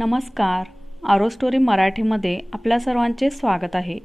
नमस्कार. आरो स्टोरी मराठीमध्ये आपल्या सर्वांचे स्वागत आहे.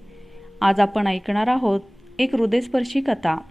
आज आपण ऐकणार आहोत एक हृदयस्पर्शी कथा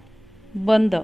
बंद.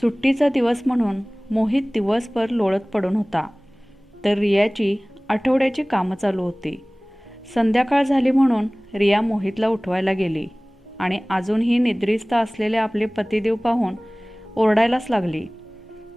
सुट्टीचा दिवस म्हणून मोहित दिवसभर लोळत पडून होता. तर रियाची आठवड्याची कामं चालू होती. संध्याकाळ झाली म्हणून रिया मोहितला उठवायला गेली आणि अजूनही निद्रिस्त असलेले आपले पतिदेव पाहून ओरडायलाच लागली.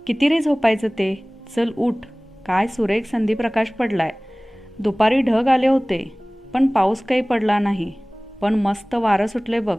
किती रे झोपायचं ते? चल उठ. काय सुरेख संधीप्रकाश पडलाय. दुपारी ढग आले होते पण पाऊस काही पडला नाही. पण मस्त वारं सुटले बघ.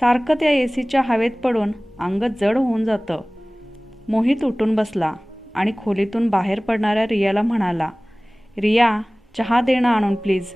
सारखं त्या ए सीच्या हवेत पडून अंग जड होऊन जातं. मोहित उठून बसला आणि खोलीतून बाहेर पडणाऱ्या रियाला म्हणाला रिया चहा देणं आणून प्लीज.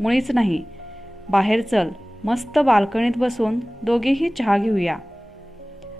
मुळीच नाही. बाहेर चल. मस्त बाल्कनीत बसून दोघेही चहा घेऊया.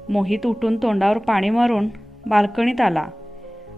मोहित उठून तोंडावर पाणी मारून बाल्कनीत आला.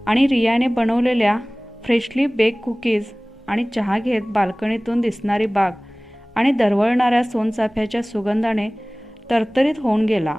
आणि रियाने बनवलेल्या फ्रेशली बेक कुकीज आणि चहा घेत बाल्कनीतून दिसणारी बाग आणि दरवळणाऱ्या सोनचाफ्याच्या सुगंधाने तरतरीत होऊन गेला.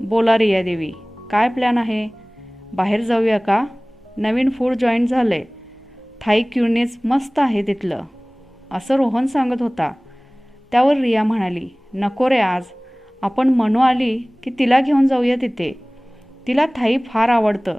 बोला रिया देवी काय प्लॅन आहे? बाहेर जाऊया का? नवीन फूड जॉईन झाले. थाई क्युनिस मस्त आहे तिथलं. असं रोहन सांगत होता. त्यावर रिया म्हणाली नको रे आज. आपण मनू आली की तिला घेऊन जाऊया तिथे. तिला थाई फार आवडतं.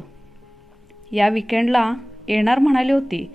या विकेंडला येणार म्हणाली होती.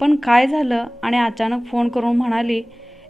पण काय झालं आणि अचानक फोन करून म्हणाली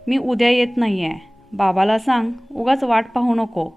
मी उद्या येत नाही आहे बाबाला सांग उगाच वाट पाहू नको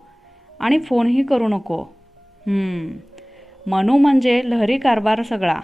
आणि फोनही करू नको. मनू म्हणजे लहरी कारभार सगळा.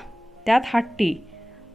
त्यात हट्टी.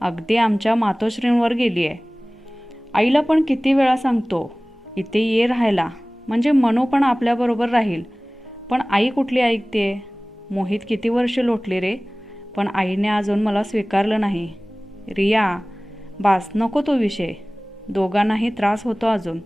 अगदी आमच्या मातोश्रींवर गेली आहे आईला पण किती वेळा सांगतो इथे ये राहायला. म्हणजे मनू पण आपल्याबरोबर राहील. पण आई कुठली ऐकते मोहित किती वर्ष लोटले रे? पण आईने अजून मला स्वीकारलं नाही. रिया बास नको तो विषय. दोघांनाही त्रास होतो अजून.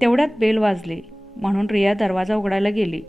तेवढ्यात बेल वाजली म्हणून रिया दरवाजा उघडायला गेली.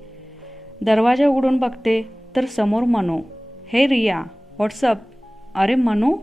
दरवाजा उघडून बघते तर समोर मनू. हे रिया व्हॉट्सअप अरे मनू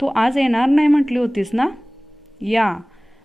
तू आज येणार नाही म्हटली होतीस ना? या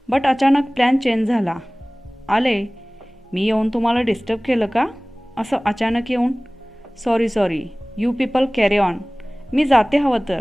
बट अचानक प्लॅन चेंज झाला. आले? मी येऊन तुम्हाला डिस्टर्ब केलं का? असं अचानक येऊन? Sorry sorry you people carry on मी जाते हवं तर.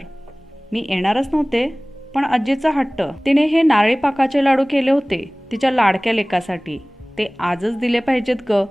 मी येणारच नव्हते पण आजीचा हट्ट. तिने हे नारळी पाकाचे लाडू केले होते तिच्या लाडक्या लेकासाठी. ते आजच दिले पाहिजेत ग.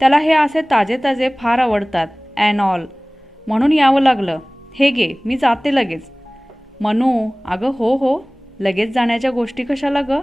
त्याला हे असे ताजे ताजे फार आवडतात ॲन ऑल म्हणून यावं लागलं. हे घे मी जाते लगेच. मनू अगं हो हो. लगेच जाण्याच्या गोष्टी कशाला ग?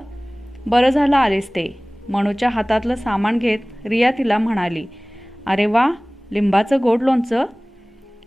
बरं झालं आलेस ते. मनूच्या हातातलं सामान घेत रिया तिला म्हणाली अरे वा लिंबाचं गोड लोणचं.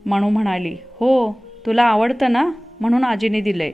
मनू म्हणाली हो तुला आवडतं ना? म्हणून आजीने दिलंय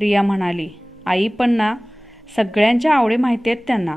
रिया म्हणाली आई पण ना सगळ्यांच्या आवडी माहिती आहेत त्यांना.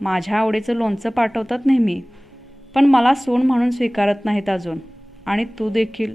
माझ्या आवडीचं लोणचं पाठवतात नेहमी. पण मला सून म्हणून स्वीकारत नाहीत अजून. आणि तू देखील.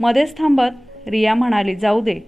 मध्येच थांबत रिया म्हणाली जाऊ दे.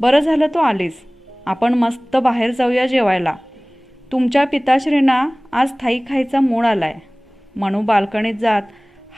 बरं झालं तू आलीस. आपण मस्त बाहेर जाऊया जेवायला. तुमच्या पिताश्रींना आज थाई खायचा मूड आलाय. म्हणू बाल्कनीत जात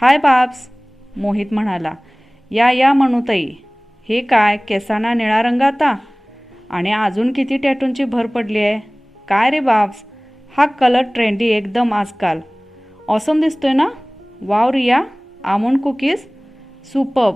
हाय बाप्स मोहित म्हणाला. या या म्हणूताई हे काय केसांना निळा रंग आता? आणि अजून किती टॅटूंची भर पडली आहे? काय रे बाब्स हा कलर ट्रेंडी एकदम आजकाल. ऑसम दिसतोय ना? Wow Riya almond cookies? Superb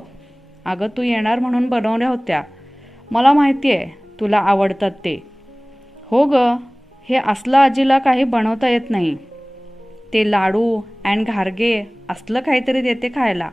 अगं तू येणार म्हणून बनवल्या होत्या. मला माहिती आहे तुला आवडतात ते. हो ग हे असलं आजीला काही बनवता येत नाही. ते लाडू अँड घारगे असलं काहीतरी देते खायला.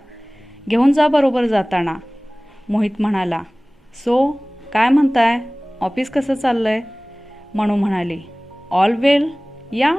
घेऊन जा बरोबर जाताना. मोहित म्हणाला सो काय म्हणताय? ऑफिस कसं चाललं आहे म्हणू म्हणाली ऑल वेल या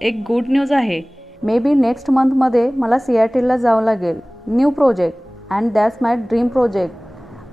एक गुड न्यूज आहे. मे बी नेक्स्ट मंथमध्ये मला सियाटीलला जावं लागेल. New project and that's my dream project.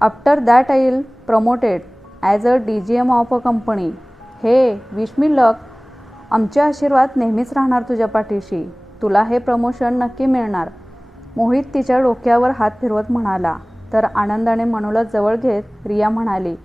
After that I will promoted as a D G M of a company. Hey wish me luck. आमचे आशीर्वाद नेहमीच राहणार तुझ्या पाठीशी. तुला हे प्रमोशन नक्की मिळणार. मोहित तिच्या डोक्यावर हात फिरवत म्हणाला. तर आनंदाने मनूला जवळ घेत रिया म्हणाली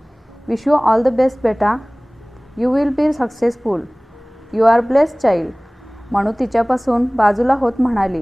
wish you all the best बेटा. You will be successful. You are blessed child म्हणू तिच्यापासून बाजूला होत म्हणाली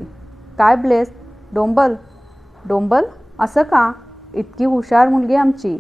काय ब्लेस डोंबल. डोंबल? असं का? इतकी हुशार मुलगी आमची.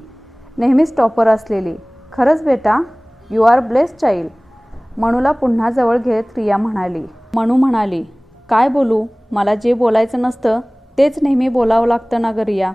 नेहमीच टॉपर असलेली. खरंच बेटा? यू आर ब्लेस्ड चाईल्ड मनूला पुन्हा जवळ घेत रिया म्हणाली. मनू म्हणाली काय बोलू? मला जे बोलायचं नसतं तेच नेहमी बोलावं लागतं ना ग रिया.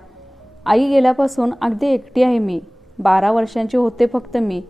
आई गेल्यापासून अगदी एकटी आहे मी. बारा वर्षांची होते फक्त मी.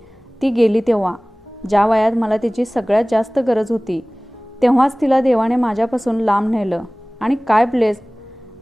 ती गेली तेव्हा. ज्या वयात मला तिची सगळ्यात जास्त गरज होती तेव्हाच तिला देवाने माझ्यापासून लांब नेलं. आणि काय प्लेस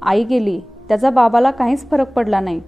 आई गेली. त्याचा बाबाला काहीच फरक पडला नाही.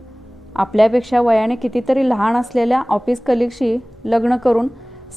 आपल्यापेक्षा वयाने कितीतरी लहान असलेल्या ऑफिस कलिगशी लग्न करून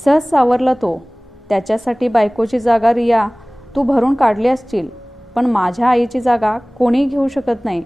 सहज सावरला तो. त्याच्यासाठी बायकोची जागा रिया तू भरून काढली असशील. पण माझ्या आईची जागा कोणी घेऊ शकत नाही.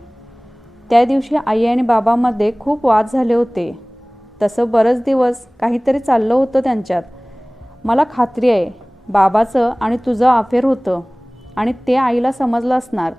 त्या दिवशी आई आणि बाबामध्ये खूप वाद झाले होते. तसं बरंच दिवस काहीतरी चाललं होतं त्यांच्यात. मला खात्री आहे बाबाचं आणि तुझं अफेअर होतं आणि ते आईला समजलं असणार.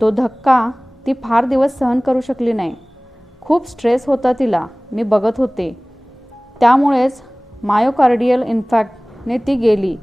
तो धक्का ती फार दिवस सहन करू शकली नाही. खूप स्ट्रेस होता तिला मी बघत होते. त्यामुळेच मायोकार्डियल इन्फॅक्टने ती गेली.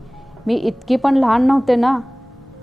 मी इतकी पण लहान नव्हते ना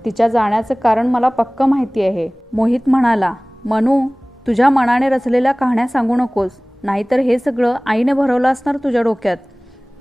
तिच्या जाण्याचं कारण मला पक्क माहिती आहे. मोहित म्हणाला मनू तुझ्या मनाने रचलेल्या कहाण्या सांगू नकोस. नाहीतर हे सगळं आईने भरवलं असणार तुझ्या डोक्यात.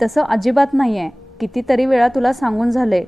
तसं अजिबात नाही आहे कितीतरी वेळा तुला सांगून झाले.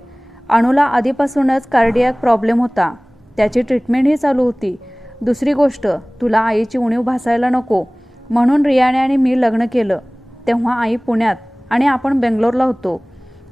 अणूला आधीपासूनच कार्डियाक प्रॉब्लेम होता. त्याची ट्रीटमेंटही चालू होती. दुसरी गोष्ट तुला आईची उणीव भासायला नको. म्हणून रियाने आणि मी लग्न केलं. तेव्हा आई पुण्यात आणि आपण बेंगलोरला होतो.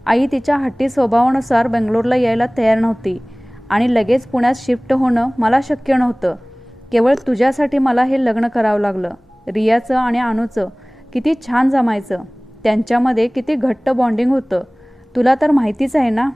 आई तिच्या हट्टी स्वभावानुसार बेंगलोरला यायला तयार नव्हती आणि लगेच पुण्यात शिफ्ट होणं मला शक्य नव्हतं. केवळ तुझ्यासाठी मला हे लग्न करावं लागलं. रियाचं आणि अनुचं किती छान जमायचं. त्यांच्यामध्ये किती घट्ट बॉन्डिंग होतं. तुला तर माहितीच आहे ना?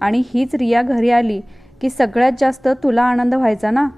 आणि हीच रिया घरी आली की सगळ्यात जास्त तुला आनंद व्हायचा ना?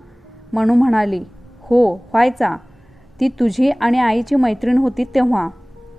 म्हणू म्हणाली. हो व्हायचा. ती तुझी आणि आईची मैत्रीण होती तेव्हा.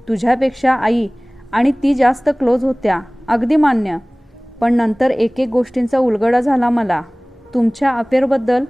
तुझ्यापेक्षा आई आणि ती जास्त क्लोज होत्या अगदी मान्य. पण नंतर एक एक गोष्टींचा उलगडा झाला मला. तुमच्या अफेअरबद्दल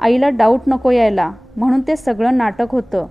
आईला डाऊट नको यायला म्हणून ते सगळं नाटक होतं.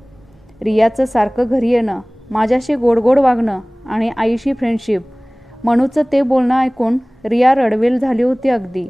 रियाचं सारखं घरी येणं माझ्याशी गोड गोड वागणं आणि आईशी फ्रेंडशिप मनूचं ते बोलणं ऐकून रिया रडवेल झाली होती अगदी.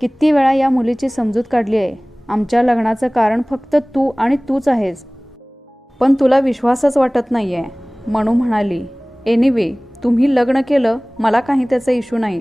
किती वेळा या मुलीची समजूत काढली आहे. आमच्या लग्नाचं कारण फक्त तू आणि तूच आहेस. पण तुला विश्वासच वाटत नाही आहे म्हणू म्हणाली. एनिवे तुम्ही लग्न केलं मला काही त्याचा इशू नाही.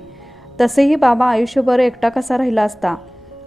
तसेही बाबा आयुष्यभर एकटा कसा राहिला असता?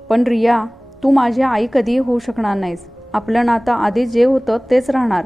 पण रिया तू माझी आई कधीही होऊ शकणार नाहीस. आपलं नातं आधी जे होतं तेच राहणार.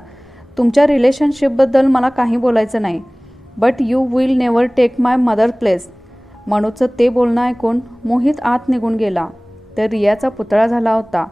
तुमच्या रिलेशनशिपबद्दल मला काही बोलायचं नाही. But you will never take my mother place मनूचं ते बोलणं ऐकून मोहित आत निघून गेला. तर रियाचा पुतळा झाला होता.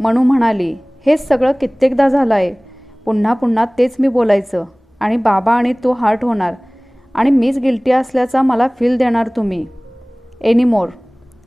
मनू म्हणाली हेच सगळं कित्येकदा झालं आहे पुन्हा पुन्हा तेच मी बोलायचं. आणि बाबा आणि तू हार्ट होणार. आणि मीच गिल्टी असल्याचा मला फील देणार तुम्ही. एनिमोर.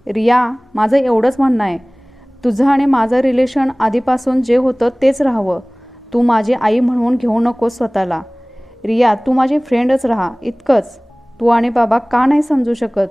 रिया माझं एवढंच म्हणणं आहे. तुझं आणि माझं रिलेशन आधीपासून जे होतं तेच राहावं. तू माझी आई म्हणून घेऊ नकोस स्वतःला. रिया तू माझी फ्रेंडच राहा. इतकंच. तू आणि बाबा का नाही समजू शकत?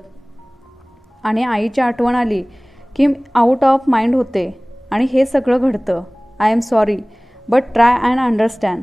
आणि आईची आठवण आली की आऊट ऑफ माइंड होते. आणि हे सगळं घडतं. I am sorry but try and understand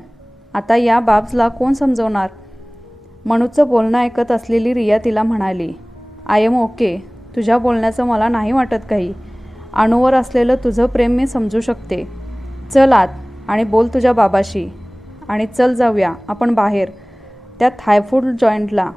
आता या बाब्सला कोण समजवणार? मनूचं बोलणं ऐकत असलेली रिया तिला म्हणाली आय एम ओके. तुझ्या बोलण्याचं मला नाही वाटत काही. अणूवर असलेलं तुझं प्रेम मी समजू शकते. चल आत आणि बोल तुझ्या बाबाशी. आणि चल जाऊया आपण बाहेर. त्या थायफूड जॉईंटला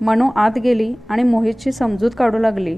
मनू आत गेली आणि मोहितची समजूत काढू लागली.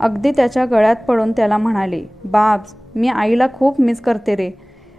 अगदी त्याच्या गळ्यात पडून त्याला म्हणाली बाब्स मी आईला खूप मिस करते रे.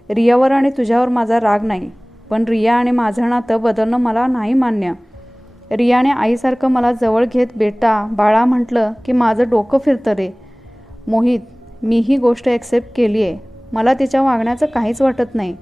रियावर आणि तुझ्यावर माझा राग नाही. पण रिया आणि माझं नातं बदलणं मला नाही मान्य. रियाने आईसारखं मला जवळ घेत बेटा बाळा म्हटलं की माझं डोकं फिरतं रे. मोहित मी ही गोष्ट ॲक्सेप्ट केली आहे. मला तिच्या वागण्याचं काहीच वाटत नाही.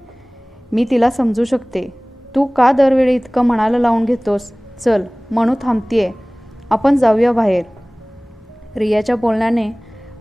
मी तिला समजू शकते. तू का दरवेळी इतकं मनाला लावून घेतोस? चल म्हणू थांबतीये. आपण जाऊया बाहेर. रियाच्या बोलण्याने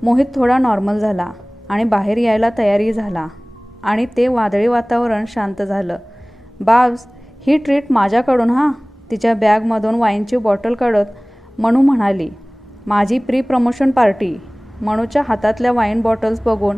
मोहित थोडा नॉर्मल झाला आणि बाहेर यायला तयारी झाला आणि ते वादळी वातावरण शांत झालं. बाब्स ही ट्रीट माझ्याकडून हां तिच्या बॅगमधून वाईनची बॉटल काढत मनू म्हणाली माझी प्री प्रमोशन पार्टी. मनूच्या हातातल्या वाईन बॉटल्स बघून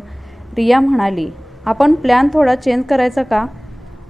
रिया म्हणाली आपण प्लॅन थोडा चेंज करायचा का?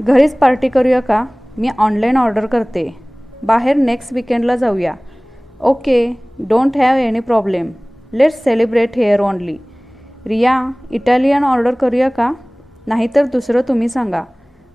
घरीच पार्टी करूया का? मी ऑनलाईन ऑर्डर करते. बाहेर नेक्स्ट विकेंडला जाऊया. Okay don't have any problem. Let's celebrate here only. Riya Italian order करूया का? नाहीतर दुसरं तुम्ही सांगा.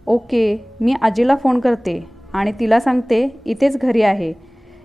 ओके मी आजीला फोन करते आणि तिला सांगते इथेच घरी आहे.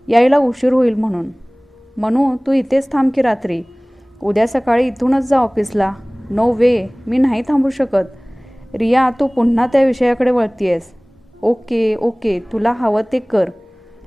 यायला उशीर होईल म्हणून. म्हणू तू इथेच थांब की रात्री. उद्या सकाळी इथूनच जा ऑफिसला. नो वे मी नाही थांबू शकत. रिया तू पुन्हा त्या विषयाकडे वळतीयस. ओके ओके तुला हवं ते कर.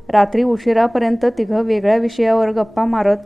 रात्री उशिरापर्यंत तिघं वेगळ्या विषयावर गप्पा मारत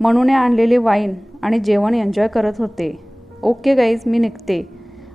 म्हणूने आणलेली वाईन आणि जेवण एन्जॉय करत होते. ओके गाईज मी निघते.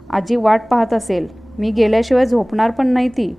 आजी वाट पाहत असेल. मी गेल्याशिवाय झोपणार पण नाही ती.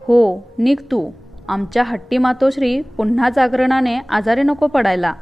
हो निघ तू. आमच्या हट्टी मातोश्री पुन्हा जागरणाने आजारी नको पडायला.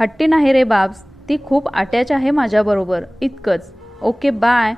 हट्टी नाही रे बाब्स ती खूप अटॅच आहे माझ्याबरोबर इतकंच. Okay bye.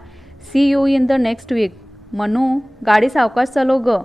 See you in the next week. Manu गाडी सावकाश चालव ग.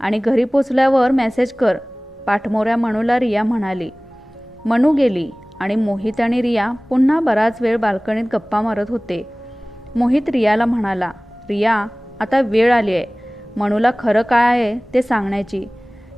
आणि घरी पोचल्यावर मेसेज कर. पाठमोऱ्या मनूला रिया म्हणाली. मनू गेली आणि मोहित आणि रिया पुन्हा बराच वेळ बाल्कनीत गप्पा मारत होते. मोहित रियाला म्हणाला रिया आता वेळ आली आहे. मनूला खरं काय आहे ते सांगण्याची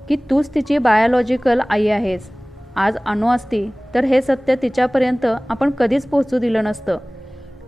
की तूच तिची बायोलॉजिकल आई आहेस. आज अणू असती तर हे सत्य तिच्यापर्यंत आपण कधीच पोहोचू दिलं नसतं.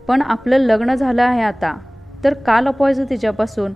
पण आपलं लग्न झालं आहे आता तर का लपवायचं तिच्यापासून?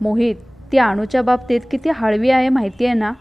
मोहित ती अणूच्या बाबतीत किती हळवी आहे माहिती आहे ना?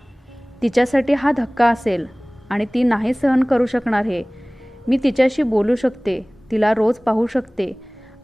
तिच्यासाठी हा धक्का असेल आणि ती नाही सहन करू शकणार हे. मी तिच्याशी बोलू शकते तिला रोज पाहू शकते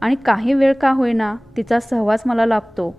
आणि काही वेळ का होईना तिचा सहवास मला लाभतो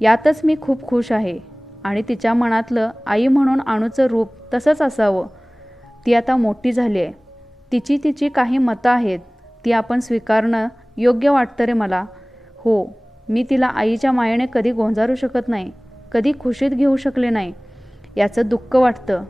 यातच मी खूप खुश आहे. आणि तिच्या मनातलं आई म्हणून अणूचं रूप तसंच असावं. ती आता मोठी झाली आहे. तिची तिची काही मतं आहेत. ती आपण स्वीकारणं योग्य वाटतं रे मला. हो मी तिला आईच्या मायेने कधी गोंजारू शकत नाही कधी खुशीत घेऊ शकले नाही याचं दुःख वाटतं.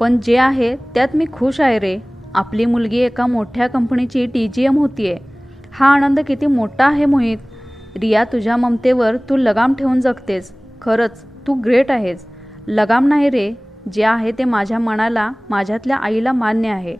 पण जे आहे त्यात मी खुश आहे रे. आपली मुलगी एका मोठ्या कंपनीची टी जी एम होती आहे हा आनंद किती मोठा आहे मोहित. रिया तुझ्या ममतेवर तू लगाम ठेवून जगतेस. खरंच तू ग्रेट आहेस. लगाम नाही रे जे आहे ते माझ्या मनाला माझ्यातल्या आईला मान्य आहे.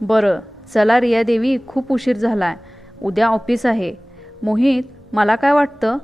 बरं चला रिया देवी खूप उशीर झाला आहे उद्या ऑफिस आहे. मोहित मला काय वाटतं?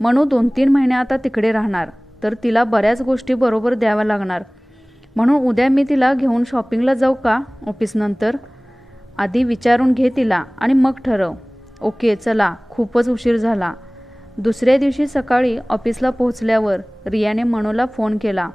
मनू दोन तीन महिने आता तिकडे राहणार तर तिला बऱ्याच गोष्टी बरोबर द्याव्या लागणार. म्हणून उद्या मी तिला घेऊन शॉपिंगला जाऊ का? ऑफिसनंतर आधी विचारून घे तिला आणि मग ठरव. ओके चला खूपच उशीर झाला. दुसऱ्या दिवशी सकाळी ऑफिसला पोहोचल्यावर रियाने मनूला फोन केला.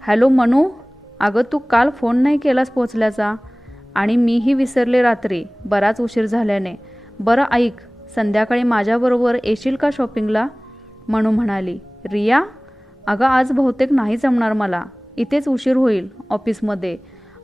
हॅलो मनू अगं तू काल फोन नाही केलास पोहोचल्याचा? आणि मीही विसरले रात्री बराच उशीर झाल्याने. बरं ऐक संध्याकाळी माझ्याबरोबर येशील का शॉपिंगला? मनू म्हणाली. रिया? अगं आज बहुतेक नाही जमणार मला. इथेच उशीर होईल ऑफिसमध्ये.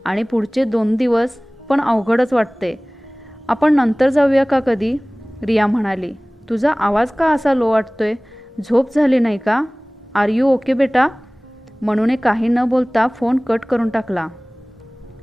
आणि पुढचे दोन दिवस पण अवघडच वाटते. आपण नंतर जाऊया का कधी? रिया म्हणाली तुझा आवाज का असा लो वाटतोय? झोप झाली नाही का? आर यू ओके बेटा? म्हणून काही न बोलता फोन कट करून टाकला.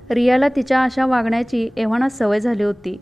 रियाला तिच्या अशा वागण्याची एव्हाना सवय झाली होती.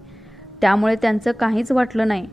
त्यामुळे त्यांचं काहीच वाटलं नाही.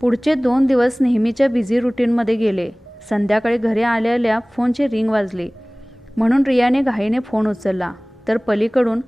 पुढचे दोन दिवस नेहमीच्या बिझी रुटीनमध्ये गेले. संध्याकाळी घरी आलेल्या फोनची रिंग वाजली. म्हणून रियाने घाईने फोन उचलला. तर पलीकडून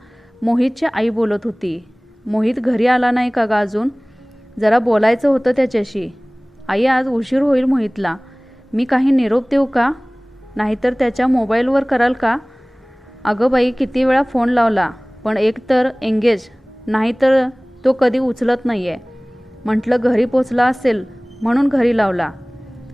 मोहितची आई बोलत होती मोहित घरी आला नाही का गा अजून? जरा बोलायचं होतं त्याच्याशी. आई आज उशीर होईल मोहितला. मी काही निरोप देऊ का? नाहीतर त्याच्या मोबाईलवर कराल का? अगं बाई किती वेळा फोन लावला पण एक तर एंगेज नाहीतर तो कधी उचलत नाही आहे म्हटलं घरी पोचला असेल म्हणून घरी लावला.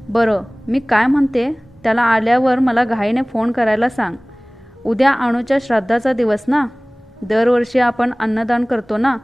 बरं मी काय म्हणते? त्याला आल्यावर मला घाईने फोन करायला सांग. उद्या अणूच्या श्राद्धाचा दिवस ना? दरवर्षी आपण अन्नदान करतो ना?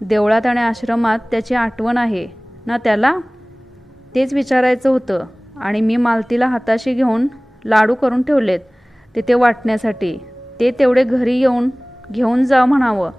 देवळात आणि आश्रमात त्याची आठवण आहे. ना त्याला? तेच विचारायचं होतं आणि मी मालतीला हाताशी घेऊन लाडू करून ठेवलेत तिथे वाटण्यासाठी. ते तेवढे घरी येऊन घेऊन जा म्हणावं.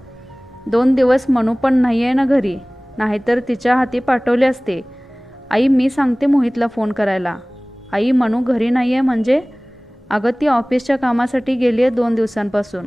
दोन दिवस मनू पण नाही आहे ना घरी नाहीतर तिच्या हाती पाठवले असते. आई मी सांगते मोहितला फोन करायला. आई मनू घरी नाही आहे म्हणजे? अगं ती ऑफिसच्या कामासाठी गेली आहे दोन दिवसांपासून.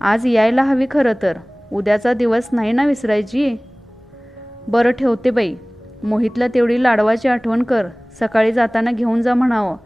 आज यायला हवी खरं तर. उद्याचा दिवस नाही ना विसरायची? बरं ठेवते बाई. मोहितला तेवढी लाडवाची आठवण कर. सकाळी जाताना घेऊन जा म्हणावं.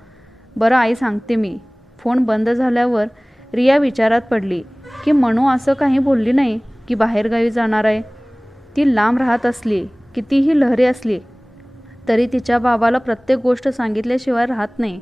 बरं आई सांगते मी. फोन बंद झाल्यावर रिया विचारात पडली. की मनू असं काही बोलली नाही की बाहेरगावी जाणार आहे? ती लांब राहत असली कितीही लहरी असली तरी तिच्या बाबाला प्रत्येक गोष्ट सांगितल्याशिवाय राहत नाही.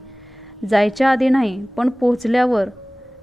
जायच्या आधी नाही पण पोचल्यावर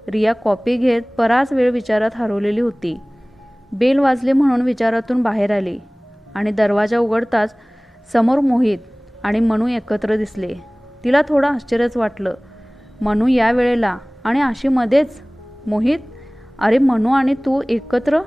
रिया कॉपी घेत बराच वेळ विचारात हरवलेली होती. बेल वाजले म्हणून विचारातून बाहेर आली आणि दरवाजा उघडताच समोर मोहित आणि मनू एकत्र दिसले. तिला थोडं आश्चर्यच वाटलं. मनू या वेळेला आणि अशी मध्येच मोहित अरे मनू आणि तू एकत्र?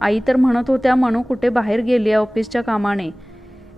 आई तर म्हणत होत्या मनू कुठे बाहेर गेली आहे ऑफिसच्या कामाने?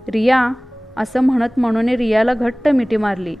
रिया असं म्हणत मनूने रियाला घट्ट मिठी मारली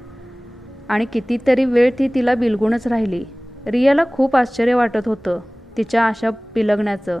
आणि कितीतरी वेळ ती तिला बिलगूनच राहिली. रियाला खूप आश्चर्य वाटत होतं तिच्या आशा बिलगण्याचं.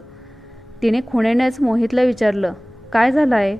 तिने खुणेनेच मोहितला विचारलं काय झालं आहे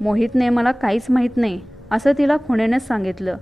मोहितने मला काहीच माहीत नाही असं तिला खुणेनेच सांगितलं.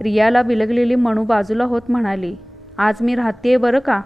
रियाला बिलगलेली मनू बाजूला होत म्हणाली आज मी राहते बरं का?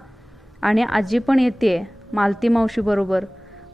आणि आजी पण येते मालती मावशीबरोबर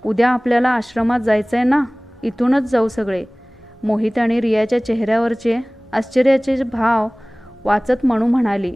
उद्या आपल्याला आश्रमात जायचं आहे ना? इथूनच जाऊ सगळे. मोहित आणि रियाच्या चेहऱ्यावरचे आश्चर्याचे भाव वाचत म्हणू म्हणाली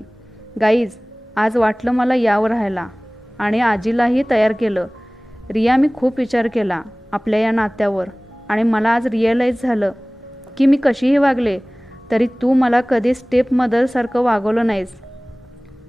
गाईज आज वाटलं मला यावर राहायला आणि आजीलाही तयार केलं. रिया मी खूप विचार केला आपल्या या नात्यावर आणि मला आज रिअलाईज झालं की मी कशीही वागले तरी तू मला कधी स्टेप मदरसारखं वागवलं नाहीस.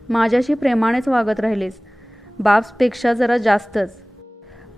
माझ्याशी प्रेमानेच वागत राहिलीस. बाप्सपेक्षा जरा जास्तच.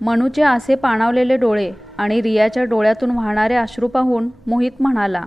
मनूचे असे पाणावलेले डोळे आणि रियाच्या डोळ्यातून वाहणारे अश्रू पाहून मोहित म्हणाला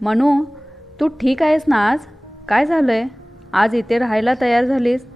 मनू तू ठीक आहेस ना आज? काय झालं आहे आज इथे राहायला तयार झालीस?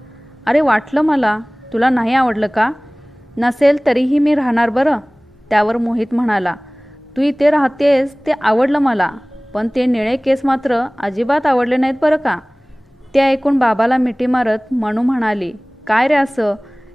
अरे वाटलं मला. तुला नाही आवडलं का? नसेल तरीही मी राहणार बरं? त्यावर मोहित म्हणाला तू इथे राहतेस ते आवडलं मला पण ते निळे केस मात्र अजिबात आवडले नाहीत बरं का? ते ऐकून बाबाला मिठी मारत मनू म्हणाली काय रे असं?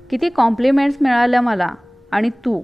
किती कॉम्प्लिमेंट्स मिळाल्या मला. आणि तू?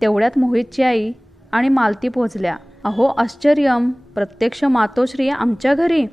तेवढ्यात मोहितची आई आणि मालती पोचल्या अहो आश्चर्यम प्रत्यक्ष मातोश्री आमच्या घरी.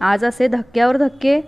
आज असे धक्क्यावर धक्के.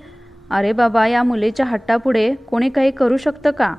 अरे बाबा या मुलीच्या हट्टापुढे कोणी काही करू शकतं का?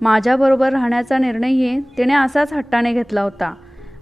माझ्याबरोबर राहण्याचा निर्णयही तिने असाच हट्टाने घेतला होता.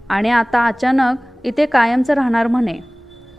आणि आता अचानक इथे कायमचं राहणार म्हणे.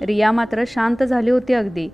रिया मात्र शांत झाली होती अगदी.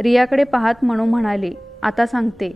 रियाकडे पाहत म्हणू म्हणाली आता सांगते.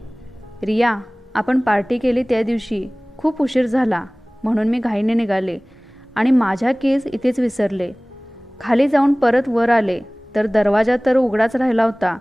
रिया आपण पार्टी केली त्या दिवशी. खूप उशीर झाला. म्हणून मी घाईने निघाले. आणि माझ्या केस इथेच विसरले. खाली जाऊन परत वर आले. तर दरवाजा तर उघडाच राहिला होता.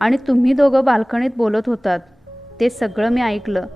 आणि तुम्ही दोघं बाल्कनीत बोलत होतात. ते सगळं मी ऐकलं.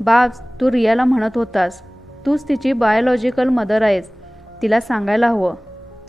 बाब्स तू रियाला म्हणत होतास. तूच तिची बायोलॉजिकल मदर आहेस. तिला सांगायला हवं.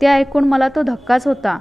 ते ऐकून मला तो धक्काच होता.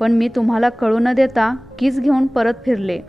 पण मी तुम्हाला कळू न देता कीच घेऊन परत फिरले.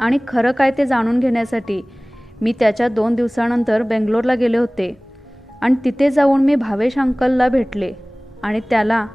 आणि खरं काय ते जाणून घेण्यासाठी मी त्याच्या दोन दिवसानंतर बेंगलोरला गेले होते. आणि तिथे जाऊन मी भावेश अंकलला भेटले. आणि त्याला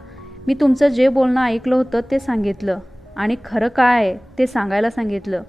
मी तुमचं जे बोलणं ऐकलं होतं ते सांगितलं. आणि खरं काय आहे ते सांगायला सांगितलं.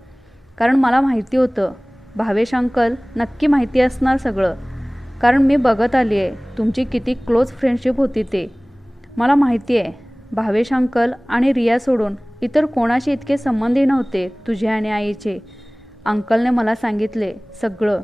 कारण मला माहिती होतं. भावेश अंकल नक्की माहिती असणार सगळं. कारण मी बघत आली आहे तुमची किती क्लोज फ्रेंडशिप होती ते. मला माहिती आहे भावेश अंकल आणि रिया सोडून इतर कोणाशी इतके संबंधही नव्हते तुझे आणि आईचे. अंकलने मला सांगितले सगळं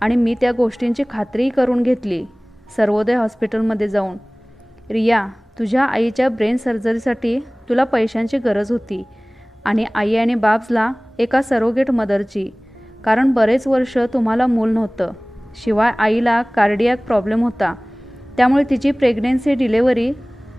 आणि मी त्या गोष्टींची खात्रीही करून घेतली सर्वोदय हॉस्पिटलमध्ये जाऊन. रिया तुझ्या आईच्या ब्रेन सर्जरीसाठी तुला पैशांची गरज होती आणि आई आणि बाब्सला एका सरोगेट मदरची. कारण बरेच वर्ष तुम्हाला मूल नव्हतं. शिवाय आईला कार्डियाक प्रॉब्लेम होता. त्यामुळे तिची प्रेग्नेन्सी डिलेवरी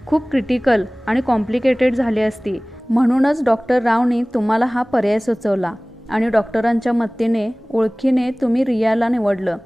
खूप क्रिटिकल आणि कॉम्प्लिकेटेड झाली असती. म्हणूनच डॉक्टर रावनी तुम्हाला हा पर्याय सुचवला आणि डॉक्टरांच्या मतीने ओळखीने तुम्ही रियाला निवडलं.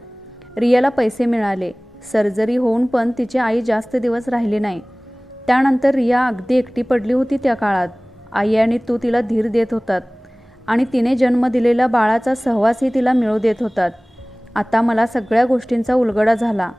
रियाला पैसे मिळाले. सर्जरी होऊन पण तिची आई जास्त दिवस राहिली नाही. त्यानंतर रिया अगदी एकटी पडली होती त्या काळात. आई आणि तू तिला धीर देत होतात. आणि तिने जन्म दिलेल्या बाळाचा सहवासही तिला मिळू देत होतात. आता मला सगळ्या गोष्टींचा उलगडा झाला.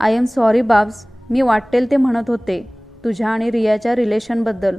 I am sorry Babs. मी वाटेल ते म्हणत होते तुझ्या आणि रियाच्या रिलेशनबद्दल.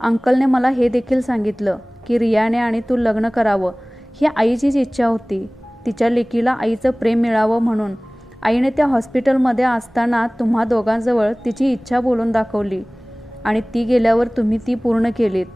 अंकलने मला हे देखील सांगितलं की रियाने आणि तू लग्न करावं. ही आईचीच इच्छा होती. तिच्या लेकीला आईचं प्रेम मिळावं म्हणून. आईने त्या हॉस्पिटलमध्ये असताना तुम्हा दोघांजवळ तिची इच्छा बोलून दाखवली. आणि ती गेल्यावर तुम्ही ती पूर्ण केलीत.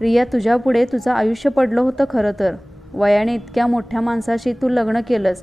रिया तुझ्यापुढे तुझं आयुष्य पडलं होतं खरं तर. वयाने इतक्या मोठ्या माणसाशी तू लग्न केलंस.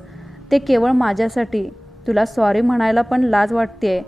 ते केवळ माझ्यासाठी. तुला सॉरी म्हणायला पण लाज वाटतेय.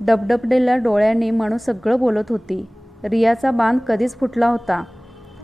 डबडबलेल्या डोळ्यांनी म्हणू सगळं बोलत होती. रियाचा बांध कधीच फुटला होता.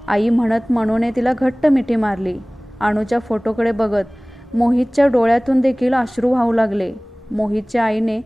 आई म्हणत मनूने तिला घट्ट मिठी मारली. अणूच्या फोटोकडे बघत मोहितच्या डोळ्यातून देखील अश्रू वाहू लागले. मोहितच्या आईने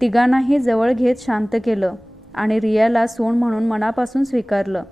तिघांनाही जवळ घेत शांत केलं आणि रियाला सोन म्हणून मनापासून स्वीकारलं.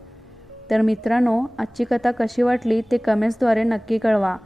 तर मित्रांनो आजची कथा कशी वाटली ते कमेंट्सद्वारे नक्की कळवा.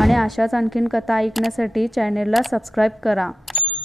आणि अशाच आणखीन कथा ऐकण्यासाठी चॅनेलला सबस्क्राईब करा.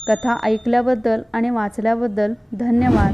कथा ऐकल्याबद्दल आणि वाचल्याबद्दल धन्यवाद.